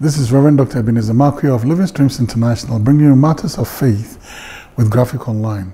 this is Reverend Dr. Ebenezer Markwei of Living Streams International, bringing you matters of faith with Graphic Online.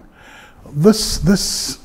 This, this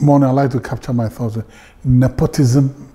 morning, I'd like to capture my thoughts nepotism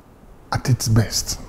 at its best.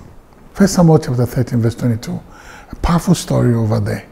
First Samuel chapter 13, verse 22. A powerful story over there.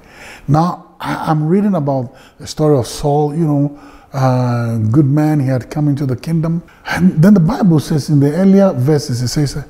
Now, I, am reading about the story of Saul, you know, uh, good man, he had come into the kingdom. And then the Bible says in the earlier verses, it says,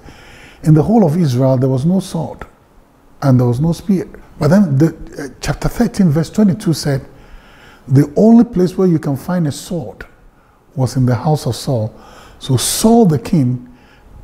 in the whole of Israel, there was no sword and there was no spear. But then the, uh, chapter 13, verse 22 said, the only place where you can find a sword was in the house of Saul. So Saul the king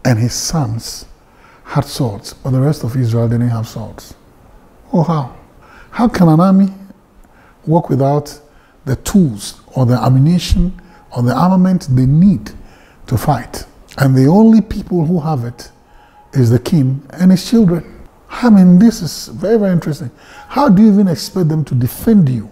and his sons had swords, but the rest of Israel didn't have swords. Oh, how? How can an army work without the tools or the ammunition or the armament they need to fight? And the only people who have it is the king and his children. I mean, this is very, very interesting. How do you even expect them to defend you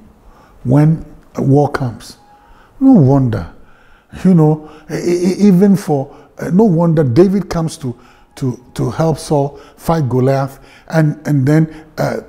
when a war comes? No wonder, you know, even for, uh, no wonder David comes to, to, to help Saul fight Goliath, and, and then uh,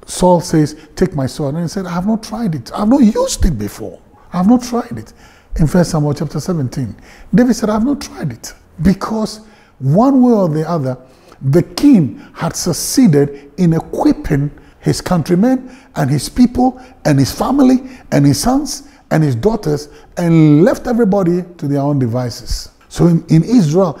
Saul says, Take my sword. And he said, I have not tried it. I have not used it before. I have not tried it. In 1 Samuel chapter 17, David said, I have not tried it. Because one way or the other, the king had succeeded in equipping his countrymen and his people and his family and his sons and his daughters and left everybody to their own devices. So in, in Israel,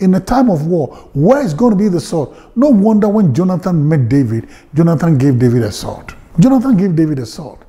in a time of war, where is going to be the sword? No wonder when Jonathan met David, Jonathan gave David a sword. Jonathan gave David a sword.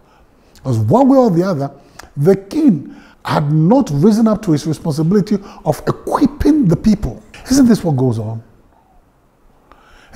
Because one way or the other, the king had not risen up to his responsibility of equipping the people. Isn't this what goes on?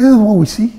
This is what we see.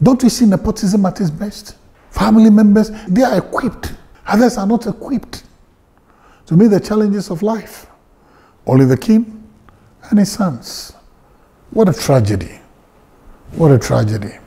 Don't we see nepotism at its best? Family members, they are equipped. Others are not equipped to meet the challenges of life. Only the king and his sons. What a tragedy. What a tragedy.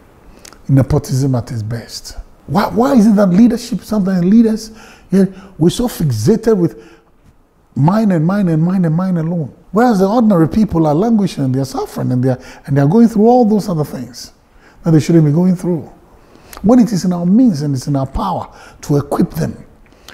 Nepotism at its best. Why, why is it that leadership, sometimes leaders, yeah, we're so fixated with mine and mine and mine and mine alone? Whereas the ordinary people are languishing and they're suffering and they're, and they're going through all those other things that they shouldn't be going through. When it is in our means and it's in our power to equip them,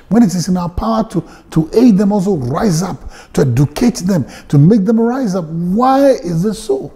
when it is in our power to, to aid them also rise up, to educate them, to make them rise up, why is this so?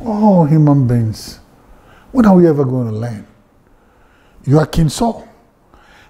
Oh, human beings, when are we ever going to learn? You are King Saul,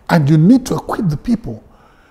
and you need to equip the people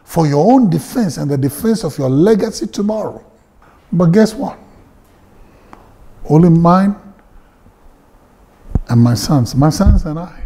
for your own defense and the defense of your legacy tomorrow. But guess what? Only mine and my sons, my sons and I,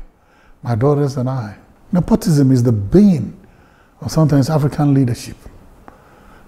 my daughters and I. Nepotism is the bane of sometimes African leadership.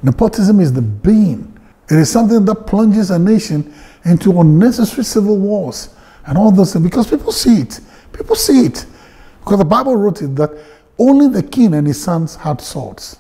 Nepotism is the bane. It is something that plunges a nation into unnecessary civil wars and all those things because people see it. People see it. Because the Bible wrote it that only the king and his sons had swords.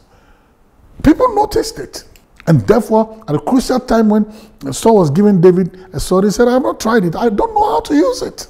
People noticed it. And therefore, at a crucial time when Saul was giving David a sword, he said, I have not tried it. I don't know how to use it.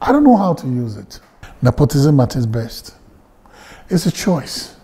I don't know how to use it. Nepotism at its best. It's a choice.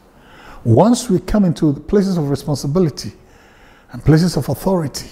Once we come into places of responsibility and places of authority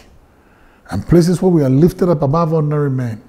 and places where we are lifted up above ordinary men,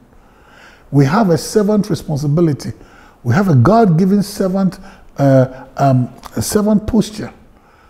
we have a servant responsibility. We have a God-given servant, uh, um, servant posture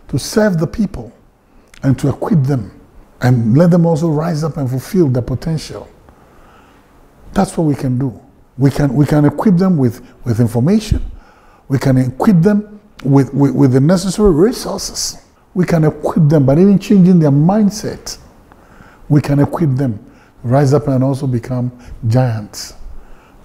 to serve the people and to equip them and let them also rise up and fulfill their potential. That's what we can do. We can, we can equip them with, with information. We can equip them with, with, with the necessary resources. We can equip them by even changing their mindset. We can equip them rise up and also become giants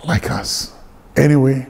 like us. Anyway,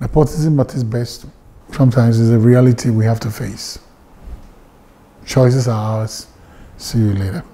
nepotism at its best sometimes is a reality we have to face. Choices are ours. See you later.